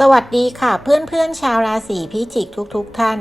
สวัสดีค่ะเพื่อนๆ ชาวราศีพิจิกทุกๆทท่าน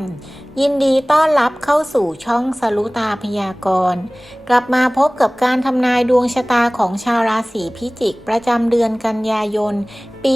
ยินดีต้อนรับเข้าสู่ช่องสรุตาพยากรณ์กลับมาพบกับการทำนายดวงชะตาของชาวราศีพิจิก ประจำเดือนกันยายน ปี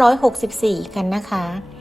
2564 กันนะคะ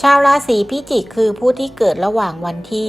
ชาวราศีพิจิกคือผู้ที่เกิดระหว่างวันที่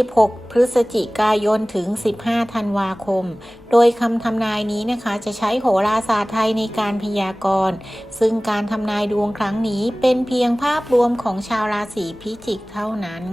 16 พฤศจิกายนถึง 15 ธันวาคม โดยคำทำนายนี้นะคะจะใช้โหราศาสตร์ไทยในการพยากรณ์ ซึ่งการทำนายดวงครั้งนี้เป็นเพียงภาพรวมของชาวราศีพิจิกเท่านั้น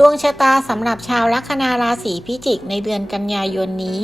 ดวงชะตาสำหรับชาวลัคนาราศีพิจิกในเดือนกันยายนนี้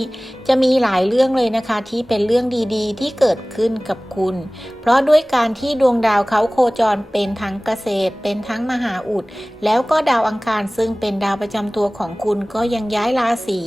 จะมีหลายเรื่องเลยนะคะที่เป็นเรื่องดีๆ ที่เกิดขึ้นกับคุณ เพราะด้วยการที่ดวงดาวเขาโคจรเป็นทั้งเกษตร เป็นทั้งมหาอุด แล้วก็ดาวอังคารซึ่งเป็นดาวประจำตัวของคุณก็ยังย้ายราศี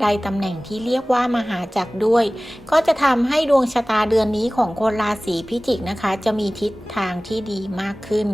ได้ตำแหน่งที่เรียกว่ามหาจักรด้วย ก็จะทำให้ดวงชะตาเดือนนี้ของคนราศีพิจิกนะคะ จะมีทิศทางที่ดีมากขึ้น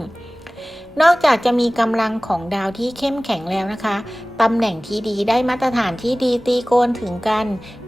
นอกจากจะมีกำลังของดาวที่เข้มแข็งแล้วนะคะตำแหน่งที่ดีได้มาตรฐานที่ดีตีโกนถึงกัน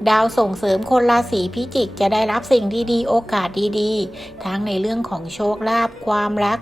ดาวส่งเสริมคนราศีพิจิกจะได้รับสิ่งดีๆ โอกาสดีๆ ทั้งในเรื่องของโชคลาภความรัก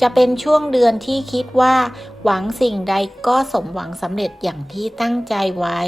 จะเป็นช่วงเดือนที่คิดว่า หวังสิ่งใดก็สมหวังสำเร็จอย่างที่ตั้งใจไว้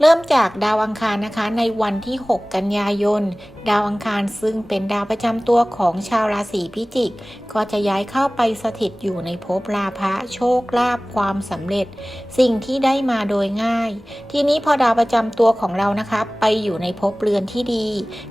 เริ่มจากดาวอังคารนะคะ ในวันที่ 6 กันยายน ดาวอังคารซึ่งเป็นดาวประจำตัวของชาวราศีพิจิก ก็จะย้ายเข้าไปสถิตอยู่ในภพราภะโชคลาภความสำเร็จ สิ่งที่ได้มาโดยง่าย ทีนี้พอดาวประจำตัวของเรานะคะ ไปอยู่ในภพเรือนที่ดี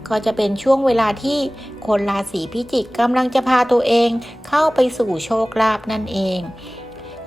ก็จะเป็นช่วงเวลาที่คนราศีพิจิกกำลังจะพาตัวเอง เข้าไปสู่โชคลาภนั่นเอง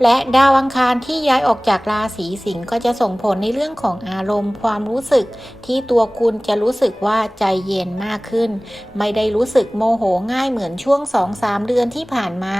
และดาวอังคารที่ย้ายออกจากราศีสิงห์ก็จะส่งผลในเรื่องของอารมณ์ ความรู้สึก ที่ตัวคุณจะรู้สึกว่าใจเย็นมากขึ้น ไม่ได้รู้สึกโมโหง่ายเหมือนช่วง 2-3 เดือนที่ผ่านมา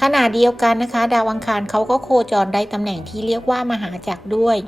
ขณะเดียวกันนะคะ ดาวอังคารเขาก็โคจรได้ตำแหน่งที่เรียกว่ามหาจักรด้วย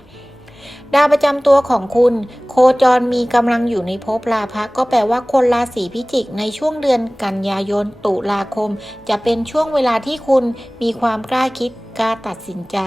ดาวประจำตัวของคุณ โคจรมีกำลังอยู่ในภพราพะก็แปลว่าคนราศีพิจิกในช่วงเดือนกันยายนตุลาคม จะเป็นช่วงเวลาที่คุณมีความกล้าคิด กล้าตัดสินใจ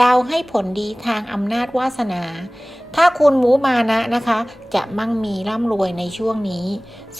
ดาวให้ผลดีทางอำนาจวาสนา ถ้าคุณหมูมานะนะคะ จะมั่งมีร่ำรวยในช่วงนี้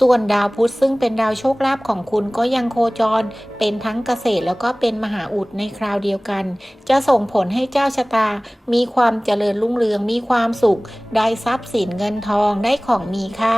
ส่วนดาวพุธซึ่งเป็นดาวโชคลาภของคุณก็ยังโคจร เป็นทั้งเกษตรแล้วก็เป็นมหาอุดในคราวเดียวกัน จะส่งผลให้เจ้าชะตา มีความเจริญรุ่งเรืองมีความสุข ได้ทรัพย์สินเงินทองได้ของมีค่า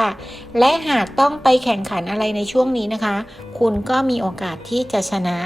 และหากต้องไปแข่งขันอะไรในช่วงนี้นะคะ คุณก็มีโอกาสที่จะชนะ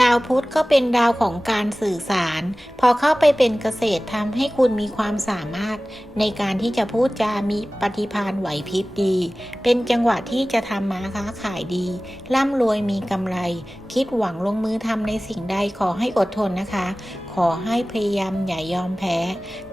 ดาวพุธก็เป็นดาวของการสื่อสาร พอเข้าไปเป็นเกษตรทำให้คุณมีความสามารถ ในการที่จะพูดจามีปฏิภาณไหวพริบดี เป็นจังหวะที่จะทำมาค้าขายดี ร่ำรวยมีกำไร คิดหวังลงมือทำในสิ่งใดขอให้อดทนนะคะ ขอให้พยายามอย่ายอมแพ้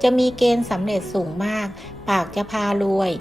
จะมีเกณฑ์สำเร็จสูงมาก ปากจะพารวย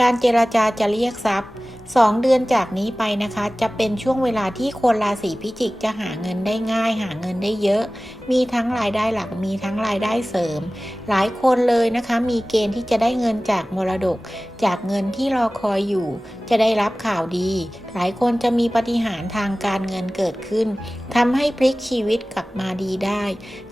การเจราจาจะเรียกทรัพย์2 เดือนจากนี้ไปนะคะ จะเป็นช่วงเวลาที่คนราศีพิจิกจะหาเงินได้ง่าย หาเงินได้เยอะ มีทั้งรายได้หลักมีทั้งรายได้เสริม หลายคนเลยนะคะ มีเกณฑ์ที่จะได้เงินจากมรดก จากเงินที่รอคอยอยู่ จะได้รับข่าวดี หลายคนจะมีปฏิหารทางการเงินเกิดขึ้นทำให้พลิกชีวิตกลับมาดีได้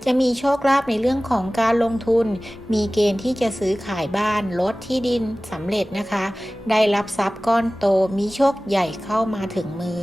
จะมีโชคลาภในเรื่องของการลงทุน มีเกณฑ์ที่จะซื้อขายบ้านรถที่ดินสำเร็จนะคะ ได้รับทรัพย์ก้อนโตมีโชคใหญ่เข้ามาถึงมือ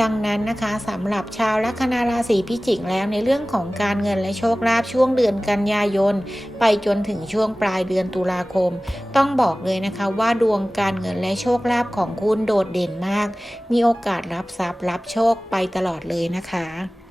ดังนั้นนะคะสำหรับชาวลัคนาราศีพิจิกแล้วในเรื่องของการเงินและโชคลาภช่วงเดือนกันยายน ไปจนถึงช่วงปลายเดือนตุลาคม ต้องบอกเลยนะคะว่าดวงการเงินและโชคลาภของคุณโดดเด่นมาก มีโอกาสรับทรัพย์รับโชคไปตลอดเลยนะคะ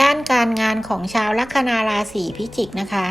ด้านการงานของชาวลัคนาราศีพิจิกนะคะ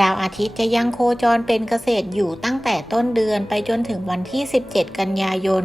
ดาวอาทิตย์จะยังโคจรเป็นเกษตรอยู่ตั้งแต่ต้นเดือนไปจนถึงวันที่ 17 กันยายน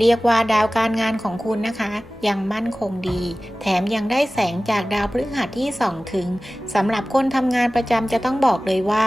เรียกว่าดาวการงานของคุณนะคะ ยังมั่นคงดี แถมยังได้แสงจากดาวพฤหัสที่ส่องถึงสำหรับคนทำงานประจำจะต้องบอกเลยว่า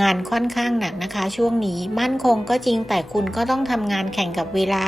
งานค่อนข้างหนักนะคะ ช่วงนี้มั่นคงก็จริงแต่คุณก็ต้องทำงานแข่งกับเวลา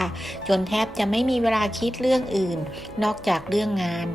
จนแทบจะไม่มีเวลาคิดเรื่องอื่น นอกจากเรื่องงาน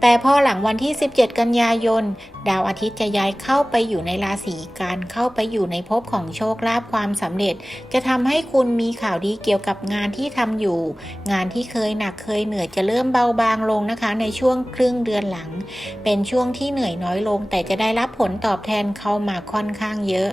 แต่พอหลังวันที่ 17 กันยายน ดาวอาทิตย์จะย้ายเข้าไปอยู่ในราศีการเข้าไปอยู่ในภพของโชคลาภความสำเร็จ จะทำให้คุณมีข่าวดีเกี่ยวกับงานที่ทำอยู่ งานที่เคยหนักเคยเหนื่อยจะเริ่มเบาบางลงนะคะ ในช่วงครึ่งเดือนหลัง เป็นช่วงที่เหนื่อยน้อยลง แต่จะได้รับผลตอบแทนเข้ามาค่อนข้างเยอะ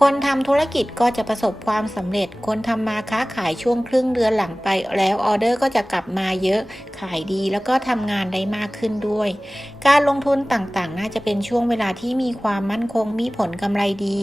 คนทำธุรกิจก็จะประสบความสำเร็จ คนทำมาค้าขายช่วงครึ่งเดือนหลังไป แล้วออเดอร์ก็จะกลับมาเยอะขายดีแล้วก็ทำงานได้มากขึ้นด้วย การลงทุนต่างๆ น่าจะเป็นช่วงเวลาที่มีความมั่นคงมีผลกำไรดี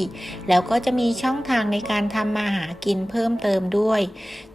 แล้วก็จะมีช่องทางในการทำมาหากินเพิ่มเติมด้วย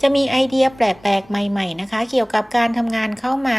จะมีไอเดียแปลกๆ ใหม่ ๆ นะคะ เกี่ยวกับการทำงานเข้ามา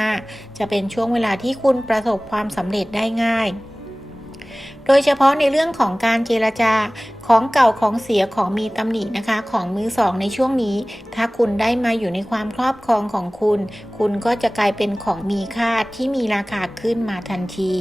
จะเป็นช่วงเวลาที่คุณประสบความสำเร็จได้ง่าย โดยเฉพาะในเรื่องของการเจรจา ของเก่าของเสียของมีตำหนินะคะ ของมือสองในช่วงนี้ ถ้าคุณได้มาอยู่ในความครอบครองของคุณ คุณก็จะกลายเป็นของมีค่าที่มีราคาขึ้นมาทันที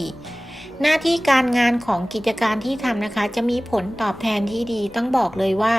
หน้าที่การงานของกิจการที่ทำนะคะ จะมีผลตอบแทนที่ดีต้องบอกเลยว่า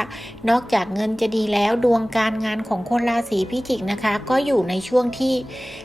นอกจากเงินจะดีแล้วดวงการงานของคนราศีพิจิกนะคะ ก็อยู่ในช่วงที่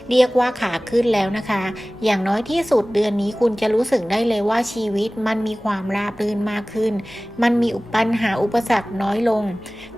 เรียกว่าขาขึ้นแล้วนะคะ อย่างน้อยที่สุดเดือนนี้คุณจะรู้สึกได้เลยว่าชีวิตมันมีความราบรื่นมากขึ้น มันมีปัญหาอุปสรรคน้อยลง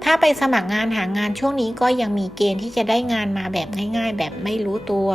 ถ้าไปสมัครงานหางานช่วงนี้ก็ยังมีเกณฑ์ที่จะได้งานมาแบบง่าย ๆ แบบไม่รู้ตัว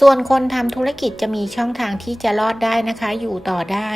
ส่วนคนทำธุรกิจจะมีช่องทางที่จะรอดได้นะคะ อยู่ต่อได้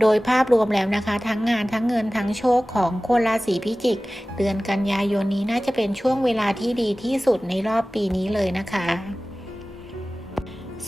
โดยภาพรวมแล้วนะคะ ทั้งงานทั้งเงินทั้งโชคของคนราศีพิจิก เดือนกันยายนนี้น่าจะเป็นช่วงเวลาที่ดีที่สุดในรอบปีนี้เลยนะคะ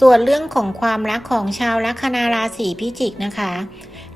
ส่วนเรื่องของความรักของชาวลัคนาราศีพิจิกนะคะ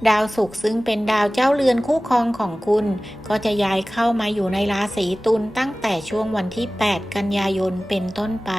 ดาวศุกร์ซึ่งเป็นดาวเจ้าเรือนคู่ครองของคุณ ก็จะย้ายเข้ามาอยู่ในราศีตุลตั้ง แต่ช่วงวันที่ 8 กันยายนเป็นต้นไป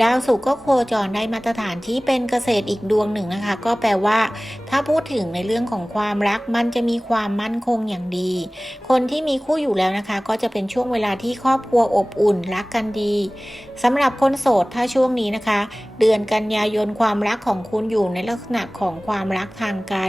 ดาวศุกร์ก็โคจรได้มาตรฐานที่เป็นเกษตรอีกดวงหนึ่งนะคะ ก็แปลว่า ถ้าพูดถึงในเรื่องของความรักมันจะมีความมั่นคงอย่างดี คนที่มีคู่อยู่แล้วนะคะ ก็จะเป็นช่วงเวลาที่ครอบครัวอบอุ่นรักกันดีสำหรับคนโสดถ้าช่วงนี้นะคะ เดือนกันยายนความรักของคุณอยู่ในลักษณะของความรักทางไกล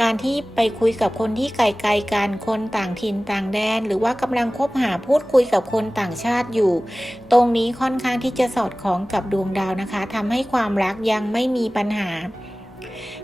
การที่ไปคุยกับคนที่ไกลๆกันคนต่างถิ่นต่างแดน หรือว่ากำลังคบหาพูดคุยกับคนคนต่างชาติอยู่ ตรงนี้ค่อนข้างที่จะสอดคล้องกับดวงดาวนะคะทำให้ความรักยังไม่มีปัญหา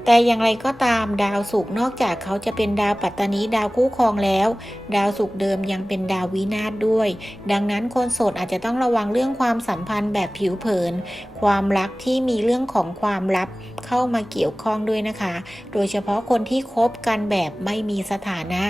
แต่อย่างไรก็ตามดาวศุกร์นอกจากเขาจะเป็นดาวปัตตานีดาวคู่ครองแล้ว ดาวศุกร์เดิมยังเป็นดาววินาศด้วย ดังนั้นคนโสดอาจจะต้องระวังเรื่องความสัมพันธ์แบบผิวเผิน ความรักที่มีเรื่องของความลับเข้ามาเกี่ยวข้องด้วยนะคะ โดยเฉพาะคนที่คบกันแบบไม่มีสถานะ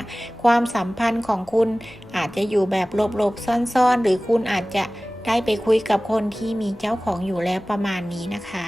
ความสัมพันธ์ของคุณอาจจะอยู่แบบหลบๆซ่อนๆ หรือคุณอาจจะได้ไปคุยกับคนที่มีเจ้าของอยู่แล้วประมาณนี้นะคะ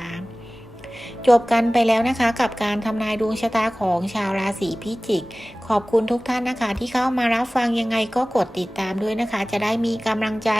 จบกันไปแล้วนะคะกับการทำนายดวงชะตาของชาวราศีพิจิก ขอบคุณทุกท่านนะคะ ที่เข้ามารับฟังยังไงก็กดติดตามด้วยนะคะ จะได้มีกำลังใจ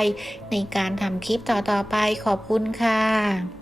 ในการทำคลิปต่อๆไปขอบคุณค่ะ